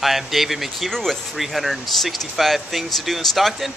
Hi, I'm David McKeever with 365 Things to Do in Stockton.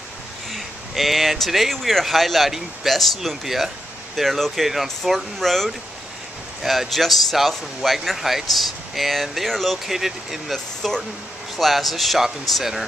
And today we are highlighting Best Lumpia. They're located on Thornton Road, uh, just south of Wagner Heights. And they are located in the Thornton Plaza Shopping Center.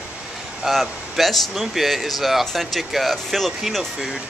Uh, Best Lumpia is an authentic uh, Filipino food.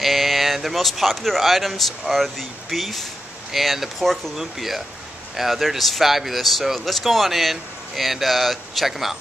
And their most popular items are the beef and the pork lumpia. Uh, they're just fabulous. So let's go on in and uh, check them out.